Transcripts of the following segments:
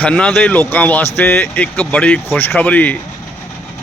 ਖੰਨਾ ਦੇ ਲੋਕਾਂ ਵਾਸਤੇ ਇੱਕ ਬੜੀ ਖੁਸ਼ਖਬਰੀ,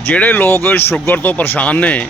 ਜਿਹੜੇ ਲੋਕ ਸ਼ੂਗਰ ਤੋਂ ਪਰੇਸ਼ਾਨ ਨੇ,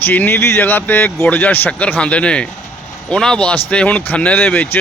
ਚੀਨੀ ਦੀ ਜਗ੍ਹਾ ਤੇ ਗੁੜ ਜਾਂ ਸ਼ੱਕਰ ਖਾਂਦੇ ਨੇ, ਉਹਨਾਂ ਵਾਸਤੇ ਹੁਣ ਖੰਨੇ ਦੇ ਵਿੱਚ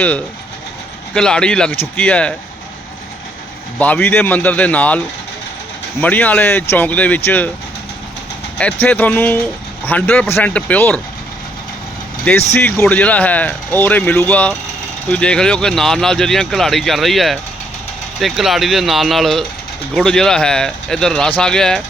ਕਲਾੜੀ ਲੱਗ ਚੁੱਕੀ ਹੈ। ਬਾਵੀ ਦੇ ਮੰਦਿਰ ਦੇ ਨਾਲ, ਮੜੀਆਂ ਵਾਲੇ ਚੌਂਕ ਦੇ ਵਿੱਚ, ਇੱਥੇ ਤੁਹਾਨੂੰ 100% ਪਿਓਰ ਦੇਸੀ ਗੁੜ ਜਿਹੜਾ ਹੈ, ਉਹ ਉਰੇ ਮਿਲੂਗਾ। ਤੁਸੀਂ ਦੇਖ ਰਹੇ ਹੋ ਕਿ ਨਾਲ ਨਾਲ ਜਿਹੜੀਆਂ ਕਲਾੜੀ ਚੱਲ ਰਹੀ ਹੈ ਤੇ ਕਲਾੜੀ ਦੇ ਨਾਲ ਨਾਲ ਗੁੜ ਜਿਹੜਾ ਹੈ, ਇਧਰ ਰਸ ਆ ਗਿਆ ਹੈ।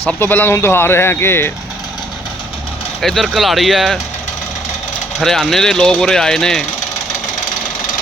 ਸਭ ਤੋਂ ਪਹਿਲਾਂ ਤੁਹਾਨੂੰ ਦਿਖਾ ਰਿਹਾ ਹਾਂ ਕਿ ਇਧਰ ਕਲਾੜੀ ਹੈ, ਹਰਿਆਣੇ ਦੇ ਲੋਕ ਉਰੇ ਆਏ ਨੇ।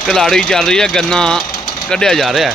ਕਲਾੜੀ ਚੱਲ ਰਹੀ ਹੈ, ਗੰਨਾ ਕੱਢਿਆ ਜਾ ਰਿਹਾ ਹੈ।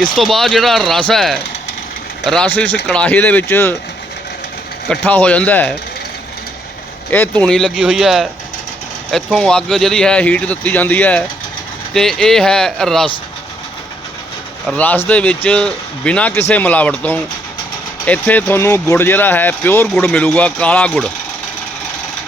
ਇਸ ਤੋਂ ਬਾਅਦ ਜਿਹੜਾ ਰਸ ਹੈ, ਰਸ ਇਸ ਕੜਾਹੀ ਦੇ ਵਿੱਚ ਇਕੱਠਾ ਹੋ ਜਾਂਦਾ ਹੈ। ਇਹ ਧੂਣੀ ਲੱਗੀ ਹੋਈ ਹੈ। ਇੱਥੋਂ ਅੱਗ ਜਿਹੜੀ ਹੈ ਹੀਟ ਦਿੱਤੀ ਜਾਂਦੀ ਹੈ ਤੇ ਇਹ ਹੈ ਰਸ। ਰਸ ਦੇ ਵਿੱਚ ਬਿਨਾਂ ਕਿਸੇ ਮਿਲਾਵਟ ਤੋਂ ਇੱਥੇ ਤੁਹਾਨੂੰ ਗੁੜ ਜਿਹੜਾ ਹੈ ਪਿਓਰ ਗੁੜ ਮਿਲੂਗਾ, ਕਾਲਾ ਗੁੜ।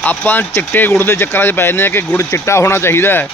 ਆਪਾਂ ਚਿੱਟੇ ਗੁੜ ਦੇ ਚੱਕਰਾਂ 'ਚ ਪੈ ਜਾਂਦੇ ਆ ਕਿ ਗੁੜ ਚਿੱਟਾ ਹੋਣਾ ਚਾਹੀਦਾ ਹੈ।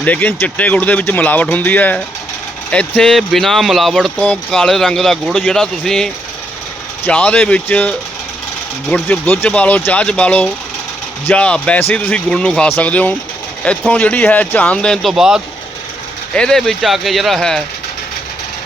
ਲੇਕਿਨ ਚਿੱਟੇ ਗੁੜ ਦੇ ਵਿੱਚ ਮਿਲਾਵਟ ਹੁੰਦੀ ਹੈ। ਇੱਥੇ ਬਿਨਾਂ ਮਿਲਾਵਟ ਤੋਂ ਕਾਲੇ ਰੰਗ ਦਾ ਗੁੜ ਜਿਹੜਾ ਤੁਸੀਂ ਚਾਹ ਦੇ ਵਿੱਚ ਗੁੜ ਚ, ਦੁੱਧ ਚ ਪਾ ਲਓ, ਚਾਹ ਚ ਪਾ ਲਓ, ਜਾਂ ਵੈਸੇ ਤੁਸੀਂ ਗੁੜ ਨੂੰ ਖਾ ਸਕਦੇ ਹੋ। ਇੱਥੋਂ ਜਿਹੜੀ ਹੈ ਝਾਨ ਦੇਣ ਤੋਂ ਬਾਅਦ ਇਹਦੇ ਵਿੱਚ ਆ ਕੇ ਜਿਹੜਾ ਹੈ,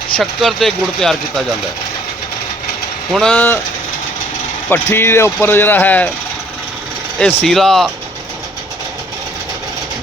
ਸ਼ੱਕਰ ਤੇ ਗੁੜ ਤਿਆਰ ਕੀਤਾ ਜਾਂਦਾ ਹੈ। ਹੁਣ ਪੱਠੀ ਦੇ ਉੱਪਰ ਜਿਹੜਾ ਹੈ, ਇਹ ਸੀਰਾ,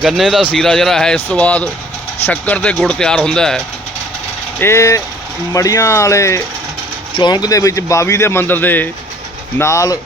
ਗੰਨੇ ਦਾ ਸੀਰਾ ਜਿਹੜਾ ਹੈ, ਇਸ ਤੋਂ ਬਾਅਦ ਸ਼ੱਕਰ ਤੇ ਗੁੜ ਤਿਆਰ ਹੁੰਦਾ ਹੈ। ਇਹ ਮੜੀਆਂ ਵਾਲੇ ਚੌਂਕ ਦੇ ਵਿੱਚ, ਬਾਵੀ ਦੇ ਮੰਦਿਰ ਦੇ ਨਾਲ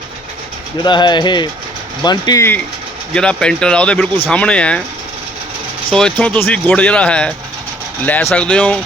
ਜਿਹੜਾ ਹੈ, ਇਹ ਬੰਟੀ ਜਿਹੜਾ ਪੈਂਟਰ ਆ, ਉਹਦੇ ਬਿਲਕੁਲ ਸਾਹਮਣੇ ਹੈ। ਸੋ ਇੱਥੋਂ ਤੁਸੀਂ ਗੁੜ ਜਿਹੜਾ ਹੈ ਲੈ ਸਕਦੇ ਹੋ।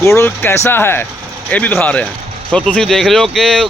ਗੁੜ ਕੈਸਾ ਹੈ, ਇਹ ਵੀ ਦਿਖਾ ਰਿਹਾ ਸੋ ਤੁਸੀਂ ਦੇਖ ਰਹੇ ਹੋ ਕਿ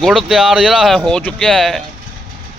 ਗੁੜ ਤਿਆਰ ਜਿਹੜਾ ਹੈ, ਹੋ ਚੁੱਕਿਆ ਹੈ।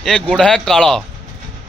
ਇਹ ਗੁੜ ਹੈ ਕਾਲਾ।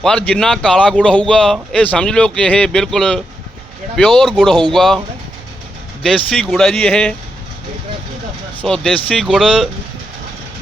ਪਰ ਜਿੰਨਾ ਕਾਲਾ ਗੁੜ ਹੋਊਗਾ, ਇਹ ਸਮਝ ਲਿਓ ਕਿ ਇਹ ਬਿਲਕੁਲ ਪਿਓਰ ਗੁੜ ਹੋਊਗਾ। ਦੇਸੀ ਗੁੜ ਹੈ ਜੀ ਇਹ। ਸੋ ਦੇਸੀ ਗੁੜ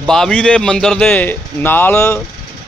ਬਾਵੀ ਦੇ ਮੰਦਿਰ ਦੇ ਨਾਲ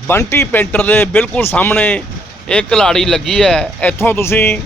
ਬੰਟੀ ਪੇਂਟਰ ਦੇ ਬਿਲਕੁਲ ਸਾਹਮਣੇ ਇਹ ਕਲਾੜੀ ਲੱਗੀ ਹੈ। ਇੱਥੋਂ ਤੁਸੀਂ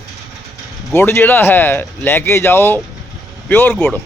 ਗੁੜ ਜਿਹੜਾ ਹੈ ਲੈ ਕੇ ਜਾਓ ਪਿਓਰ ਗੁੜ।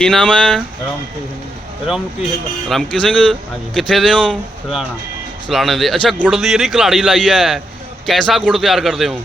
ਕੀ ਨਾਮ ਹੈ? ਰਮਕੀ ਸਿੰਘ। ਰਮਕੀ ਸਿੰਘ। ਰਮਕੀ ਸਿੰਘ ਹਾਂਜੀ। ਕਿੱਥੇ ਦੇ ਹੋ? ਫਲਾਣਾ ਸਲਾਣੇ ਦੇ। ਅੱਛਾ ਗੁੜ ਦੀ ਜਿਹੜੀ ਕਲਾੜੀ ਲਾਈ ਹੈ ਕੈਸਾ ਗੁੜ ਤਿਆਰ ਕਰਦੇ ਹੋ?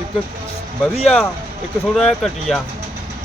ਇੱਕ ਵਧੀਆ ਇੱਕ ਥੋੜਾ ਘਟੀਆ।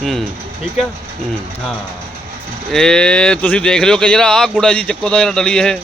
ਹੂੰ। ਠੀਕ ਹੈ? ਹੂੰ। ਹਾਂ। ਇਹ ਤੁਸੀਂ ਦੇਖ ਰਹੇ ਹੋ ਕਿ ਜਿਹੜਾ ਆਹ ਗੁੜ ਜੀ ਚੱਕੋ ਦਾ ਜਿਹੜਾ ਡਲੀ ਇਹ।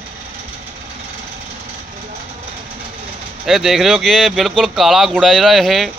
ਇਹ ਦੇਖ ਰਹੇ ਹੋ ਕਿ ਇਹ ਬਿਲਕੁਲ ਕਾਲਾ ਗੁੜ ਹੈ ਜਿਹੜਾ ਇਹ।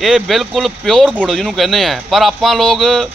ਇਹ ਬਿਲਕੁਲ ਪਿਓਰ ਗੁੜ ਜਿਹਨੂੰ ਕਹਿੰਦੇ ਆ। ਪਰ ਆਪਾਂ ਲੋਕ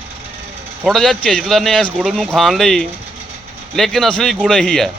ਥੋੜਾ ਜਿਹਾ ਝਿਜਕ ਦਿੰਦੇ ਆ ਇਸ ਗੁੜ ਨੂੰ ਖਾਣ ਲਈ। ਲੇਕਿਨ ਅਸਲੀ ਗੁੜ ਇਹੀ ਹੈ।